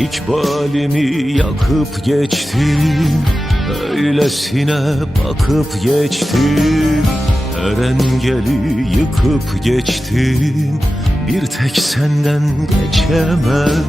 İkbalimi yakıp geçtim. Öylesine bakıp geçtim. Her engeli yıkıp geçtim. Bir tek senden geçemedim.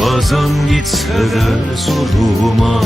Bazen gitse de zoruma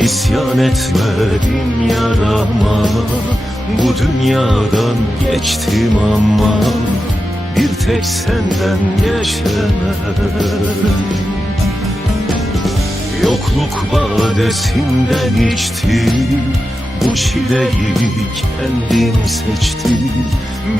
İsyan etmedim yarama. Bu dünyadan geçtim ama Bir tek senden geçemedim Yokluk badesinden içtim Bu çileyi kendim seçtim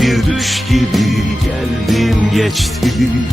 Bir düş gibi geldim geçtim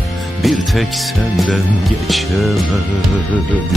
Bir tek senden geçemedim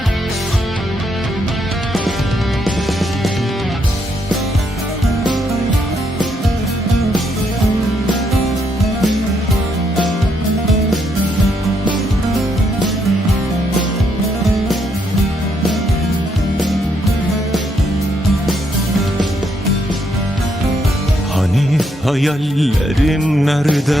hayallerim nerede?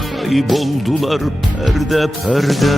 Kayboldular perde perde.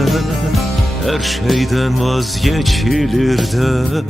Her şeyden vazgeçilir de.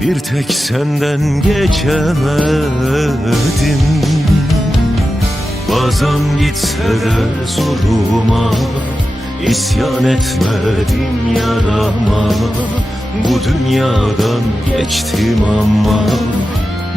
Bir tek senden geçemedim. Bazen gitse de zoruma İsyan etmedim yarama. Bu dünyadan geçtim ama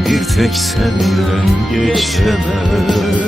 Bir tek senden geçemedim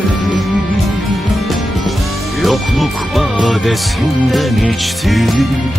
Yokluk badesinden içtim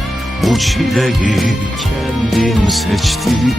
Bu çileyi kendim seçtim.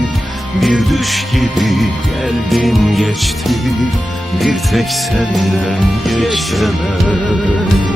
Bir düş gibi geldim geçtim. Bir tek senden geçemedim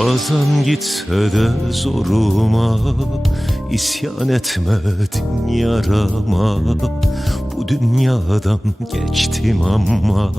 Bazen gitse de zoruma isyan etmedim yarama. Bu dünyadan geçtim ama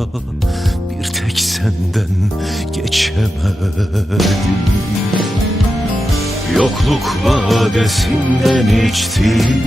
Bir tek senden geçemedim. Yokluk vadesinden içtim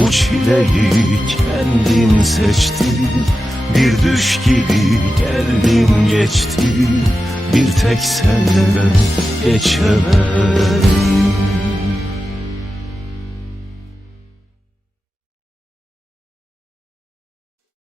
Bu çileyi kendim seçtim Bir düş gibi geldim geçtim Bir tek senden geçemedim